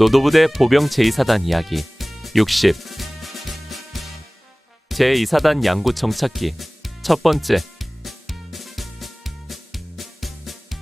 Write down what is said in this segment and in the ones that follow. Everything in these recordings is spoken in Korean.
노도부대 보병 제2사단 이야기 60 제2사단 양구 정착기. 첫 번째.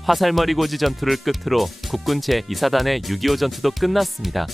화살머리 고지 전투를 끝으로 국군 제2사단의 6.25 전투도 끝났습니다.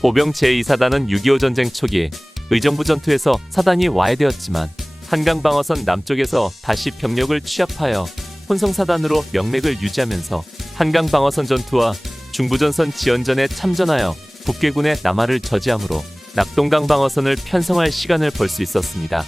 보병 제2사단은 6.25 전쟁 초기 의정부 전투에서 사단이 와해되었지만 한강 방어선 남쪽에서 다시 병력을 취합하여 혼성사단으로 명맥을 유지하면서 한강 방어선 전투와 중부전선 지연전에 참전하여 북괴군의 남하를 저지함으로 낙동강 방어선을 편성할 시간을 벌 수 있었습니다.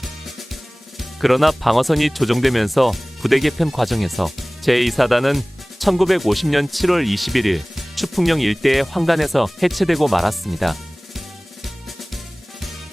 그러나 방어선이 조정되면서 부대 개편 과정에서 제2사단은 1950년 7월 21일 추풍령 일대의 황간에서 해체되고 말았습니다.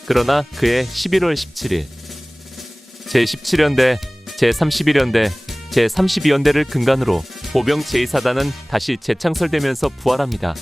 그러나 그해 11월 17일 제17연대, 제31연대, 제32연대를 근간으로 보병 제2사단은 다시 재창설되면서 부활합니다.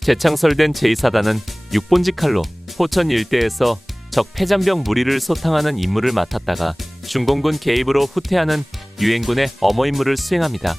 재창설된 제2사단은 6본지 칼로 포천 일대에서 적 폐잔병 무리를 소탕하는 임무를 맡았다가 중공군 개입으로 후퇴하는 유엔군의 엄호 임무를 수행합니다.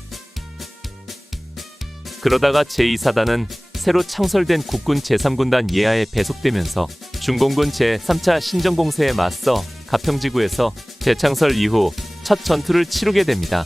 그러다가 제2사단은 새로 창설된 국군 제3군단 예하에 배속되면서 중공군 제3차 신정공세에 맞서 가평지구에서 재창설 이후 첫 전투를 치르게 됩니다.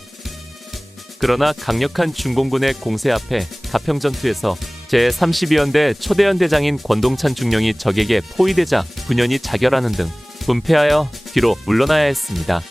그러나 강력한 중공군의 공세 앞에 가평 전투에서 제32연대 초대연 대장인 권동찬 중령이 적에게 포위되자 분연히 자결하는 등 분패하여 뒤로 물러나야 했습니다.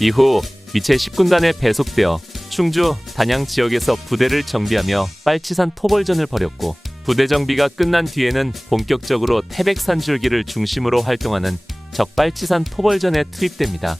이후 미체 10군단에 배속되어 충주, 단양 지역에서 부대를 정비하며 빨치산 토벌전을 벌였고 부대 정비가 끝난 뒤에는 본격적으로 태백산 줄기를 중심으로 활동하는 적 빨치산 토벌전에 투입됩니다.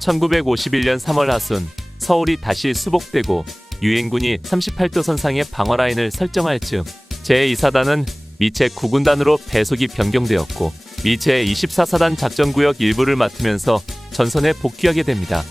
1951년 3월 하순 서울이 다시 수복되고 유엔군이 38도 선상의 방어 라인을 설정할 즈음 제2사단은 미체 9군단으로 배속이 변경되었고 미체 24사단 작전구역 일부를 맡으면서 전선에 복귀하게 됩니다.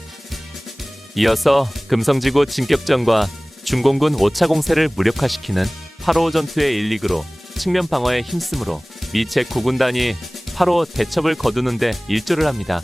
이어서 금성지구 진격전과 중공군 5차 공세를 무력화시키는 8호 전투의 1, 2구로 측면 방어에 힘쓰므로 미체 9군단이 8호 대첩을 거두는데 일조를 합니다.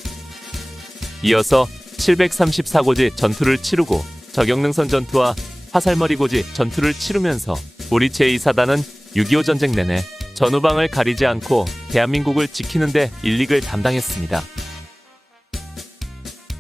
이어서 734고지 전투를 치르고 저경능선 전투와 화살머리 고지 전투를 치르면서 우리 제2사단은 6.25 전쟁 내내 전후방을 가리지 않고 대한민국을 지키는데 일릭을 담당했습니다.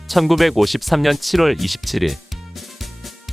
1953년 7월 27일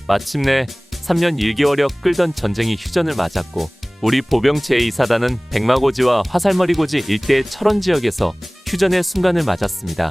마침내 3년 1개월여 끌던 전쟁이 휴전을 맞았고 우리 보병 제2사단은 백마고지와 화살머리고지 일대의 철원 지역에서 휴전의 순간을 맞았습니다.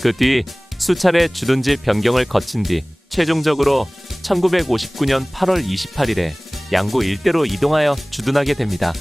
그 뒤 수차례 주둔지 변경을 거친 뒤 최종적으로 1959년 8월 28일에 양구 일대로 이동하여 주둔하게 됩니다.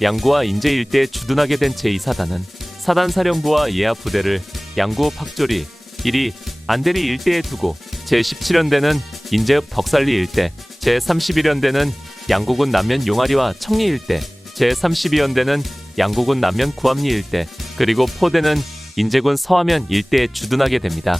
양구와 인제 일대에 주둔하게 된 제2사단은 사단사령부와 예하 부대를 양구 박조리, 일이 안대리 일대에 두고 제17연대는 인제읍 덕살리 일대, 제31연대는 양구군 남면 용아리와 청리 일대, 제32연대는 양구군 남면 구암리 일대, 그리고 포대는 인제군 서하면 일대에 주둔하게 됩니다.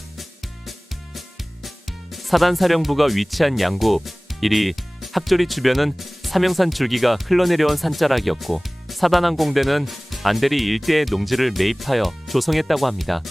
사단사령부가 위치한 양구, 일이 학조리 주변은 삼형산 줄기가 흘러내려온 산자락이었고 사단항공대는 안대리 일대의 농지를 매입하여 조성했다고 합니다.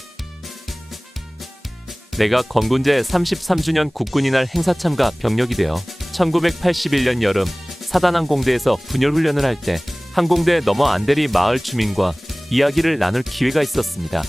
내가 건군제 33주년 국군이날 행사 참가 병력이 되어 1981년 여름 사단항공대에서 분열훈련을 할 때 항공대 넘어 안대리 마을 주민과 이야기를 나눌 기회가 있었습니다.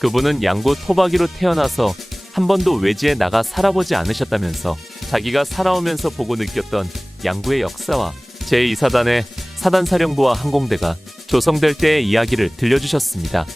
그분은 양구 토박이로 태어나서 한 번도 외지에 나가 살아보지 않으셨다면서 자기가 살아오면서 보고 느꼈던 양구의 역사와 제2사단의 사단사령부와 항공대가 조성될 때의 이야기를 들려주셨습니다.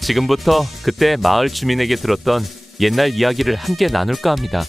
지금부터 그때 마을 주민에게 들었던 옛날 이야기를 함께 나눌까 합니다.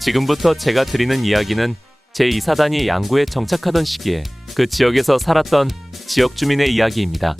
지금부터 제가 드리는 이야기는 제2사단이 양구에 정착하던 시기에 그 지역에서 살았던 지역 주민의 이야기입니다.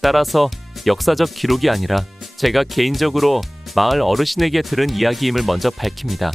따라서 역사적 기록이 아니라 제가 개인적으로 마을 어르신에게 들은 이야기임을 먼저 밝힙니다.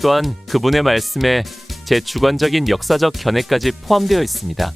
또한 그분의 말씀에 제 주관적인 역사적 견해까지 포함되어 있습니다.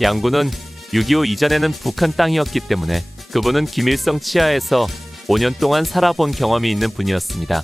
양구는 6.25 이전에는 북한 땅이었기 때문에 그분은 김일성 치하에서 5년 동안 살아본 경험이 있는 분이었습니다.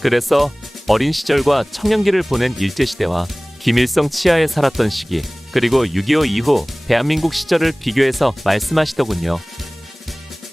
그래서 어린 시절과 청년기를 보낸 일제시대와 김일성 치하에 살았던 시기, 그리고 6.25 이후 대한민국 시절을 비교해서 말씀하시더군요.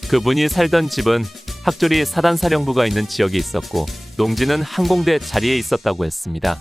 그분이 살던 집은 학졸이 사단사령부가 있는 지역에 있었고 농지는 항공대 자리에 있었다고 했습니다.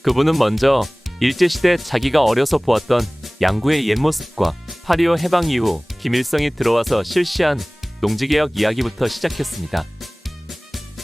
그분은 먼저 일제시대 자기가 어려서 보았던 양구의 옛 모습과 8.25 해방 이후 김일성이 들어와서 실시한 농지개혁 이야기부터 시작했습니다.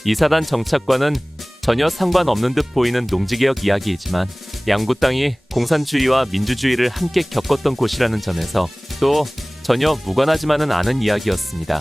이사단 정착과는 전혀 상관없는 듯 보이는 농지개혁 이야기이지만 양구 땅이 공산주의와 민주주의를 함께 겪었던 곳이라는 점에서 또 전혀 무관하지만은 않은 이야기였습니다.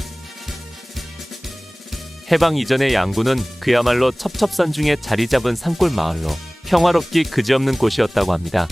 해방 이전의 양구는 그야말로 첩첩산 중에 자리 잡은 산골 마을로 평화롭기 그지없는 곳이었다고 합니다.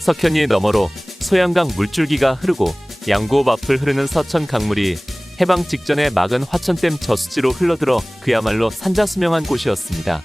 석현이 너머로 소양강 물줄기가 흐르고 양구읍 앞을 흐르는 서천 강물이 해방 직전에 막은 화천댐 저수지로 흘러들어 그야말로 산자수명한 곳이었습니다.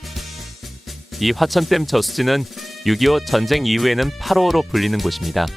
이 화천댐 저수지는 6.25 전쟁 이후에는 8호로 불리는 곳입니다.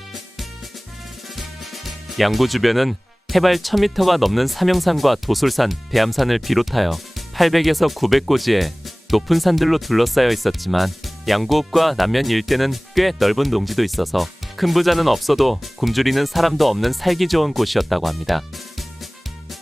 양구 주변은 해발 1000m가 넘는 삼형산과 도솔산, 대암산을 비롯하여 800에서 900고지의 높은 산들로 둘러싸여 있었지만 양구읍과 남면 일대는 꽤 넓은 농지도 있어서 큰 부자는 없어도 굶주리는 사람도 없는 살기 좋은 곳이었다고 합니다.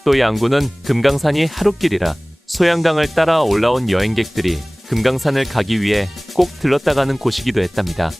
또 양구는 금강산이 하루길이라 소양강을 따라 올라온 여행객들이 금강산을 가기 위해 꼭 들렀다 가는 곳이기도 했답니다.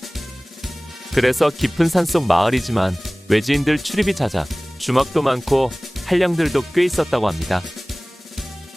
그래서 깊은 산속 마을이지만 외지인들 출입이 잦아 주막도 많고 한량들도 꽤 있었다고 합니다.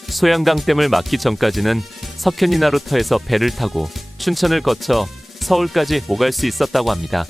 소양강댐을 막기 전까지는 석현이 나루터에서 배를 타고 춘천을 거쳐 서울까지 오갈 수 있었다고 합니다.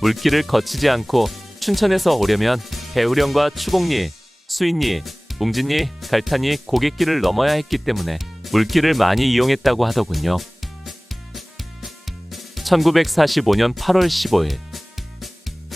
물길을 거치지 않고 춘천에서 오려면 배우령과 추곡리, 수인리, 웅진리, 갈탄이 고갯길을 넘어야 했기 때문에 물길을 많이 이용했다고 하더군요. 1945년 8월 15일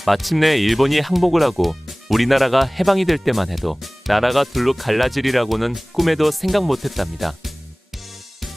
마침내 일본이 항복을 하고 우리나라가 해방이 될 때만 해도 나라가 둘로 갈라지리라고는 꿈에도 생각 못했답니다.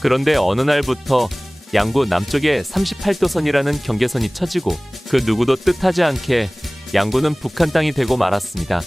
그런데 어느 날부터 양구 남쪽에 38도선이라는 경계선이 쳐지고 그 누구도 뜻하지 않게 양구는 북한 땅이 되고 말았습니다.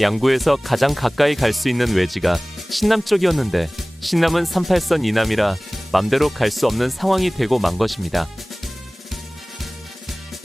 양구에서 가장 가까이 갈 수 있는 외지가 신남 쪽이었는데 신남은 38선 이남이라 맘대로 갈 수 없는 상황이 되고 만 것입니다.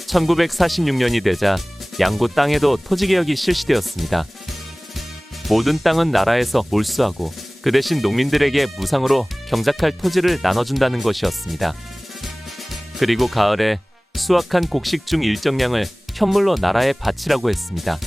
1946년이 되자 양구 땅에도 토지개혁이 실시되었습니다. 모든 땅은 나라에서 몰수하고 그 대신 농민들에게 무상으로 경작할 토지를 나눠준다는 것이었습니다. 그리고 가을에 수확한 곡식 중 일정량을 현물로 나라에 바치라고 했습니다.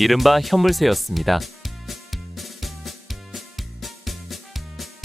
이른바 현물세였습니다.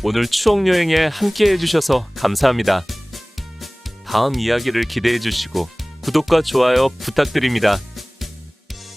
오늘 추억여행에 함께 해주셔서 감사합니다. 다음 이야기를 기대해 주시고 구독과 좋아요 부탁드립니다.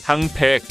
당백